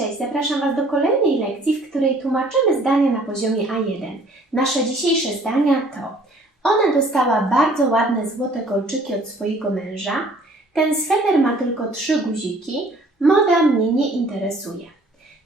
Cześć, zapraszam Was do kolejnej lekcji, w której tłumaczymy zdania na poziomie A1. Nasze dzisiejsze zdania to Ona dostała bardzo ładne złote kolczyki od swojego męża. Ten sweter ma tylko trzy guziki. Moda mnie nie interesuje.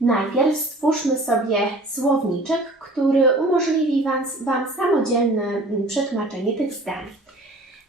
Najpierw stwórzmy sobie słowniczek, który umożliwi Wam, wam samodzielne mm, przetłumaczenie tych zdań.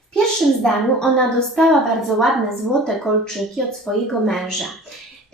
W pierwszym zdaniu ona dostała bardzo ładne złote kolczyki od swojego męża.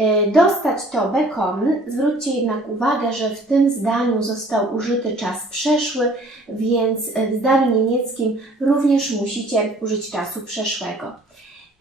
E, Dostać to bekommen. Zwróćcie jednak uwagę, że w tym zdaniu został użyty czas przeszły, więc w zdaniu niemieckim również musicie użyć czasu przeszłego.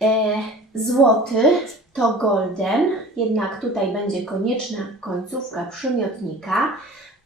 E, Złoty to golden, jednak tutaj będzie konieczna końcówka przymiotnika.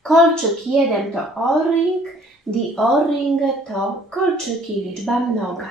Kolczyk jeden to ohrring, die Ohrringe to kolczyki liczba mnoga.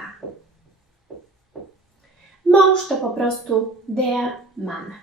Mąż to po prostu der Mann.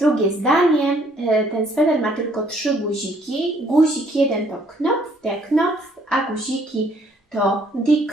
Drugie zdanie. e, Ten sweter ma tylko trzy guziki. Guzik jeden to Knopf, der Knopf, a guziki to die.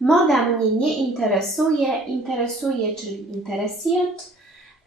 Moda mnie nie interesuje. Interesuje, czyli interessiert.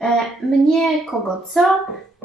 E, Mnie kogo co,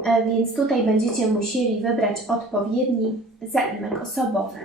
e, więc tutaj będziecie musieli wybrać odpowiedni zaimek osobowy.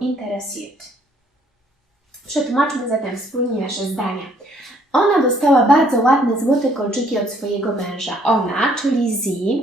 Interessiert. Przetłumaczmy zatem wspólnie nasze zdania. Ona dostała bardzo ładne złote kolczyki od swojego męża. Ona, czyli sie.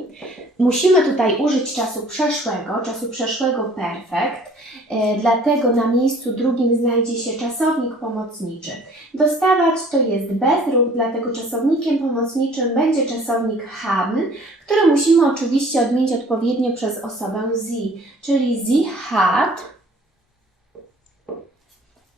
Musimy tutaj użyć czasu przeszłego, czasu przeszłego perfekt, e, dlatego na miejscu drugim znajdzie się czasownik pomocniczy. Dostawać to jest bezruch, dlatego czasownikiem pomocniczym będzie czasownik haben, który musimy oczywiście odmienić odpowiednio przez osobę sie, czyli sie hat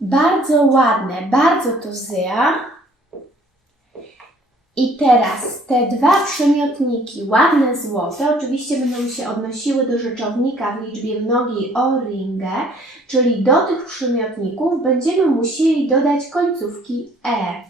bardzo ładne, bardzo to sehr. I teraz te dwa przymiotniki, ładne złote, oczywiście będą się odnosiły do rzeczownika w liczbie mnogiej oringe, czyli do tych przymiotników będziemy musieli dodać końcówki e.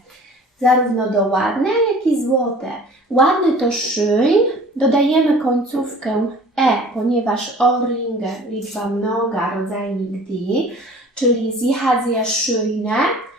Zarówno do ładne, jak i złote. Ładny to schön, dodajemy końcówkę e, ponieważ oringe, liczba mnoga, rodzajnik die, czyli sehr schöne.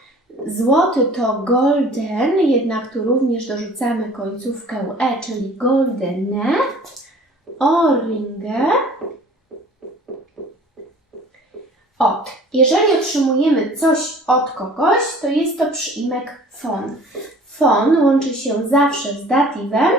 Złoty to golden, jednak tu również dorzucamy końcówkę e, czyli goldene. Ohrringe. Od. Jeżeli otrzymujemy coś od kogoś, to jest to przyimek von. Von łączy się zawsze z datywem.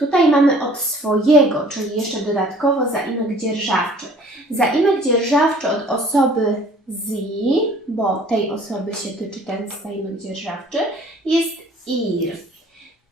Tutaj mamy od swojego, czyli jeszcze dodatkowo zaimek dzierżawczy. Zaimek dzierżawczy od osoby sie, bo tej osoby się tyczy ten zaimek dzierżawczy, jest ir.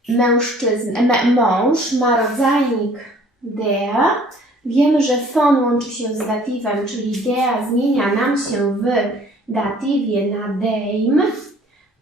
Mężczyzna, me, mąż ma rodzajnik der. Wiemy, że von łączy się z datywem, czyli der zmienia nam się w datywie na deim.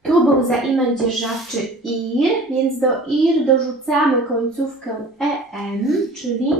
Tu był zaimek dzierżawczy ir, więc do ir dorzucamy końcówkę em, czyli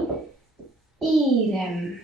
irem.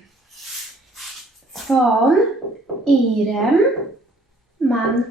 Von irem man.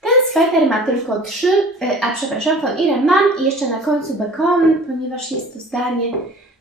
Ten sweter ma tylko trzy, e, a przepraszam, von irem man i jeszcze na końcu bekommen, ponieważ jest to zdanie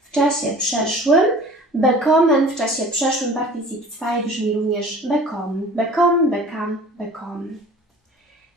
w czasie przeszłym. Bekommen w czasie przeszłym Partizip 2 brzmi również bekommen. Bekommen, bekam, bekommen.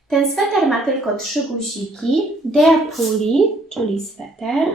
Ten sweter ma tylko trzy guziki. Der Pulli, czyli sweter.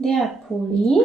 Der Pulli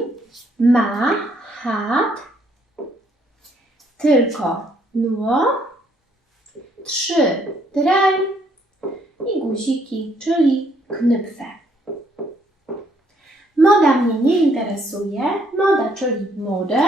ma, hat tylko nur trzy, drei i guziki, czyli knüpfe. Moda mnie nie interesuje. Moda, czyli modę.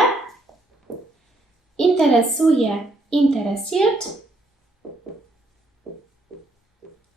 Interesuje, interessiert.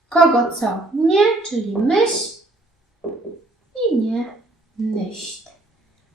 Kogo co nie, czyli myśl. I nie, nicht.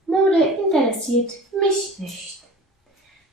Mode interessiert mich nicht.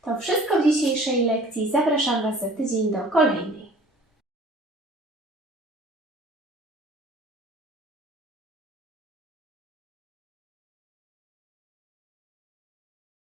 To wszystko w dzisiejszej lekcji. Zapraszam Was za tydzień do kolejnej.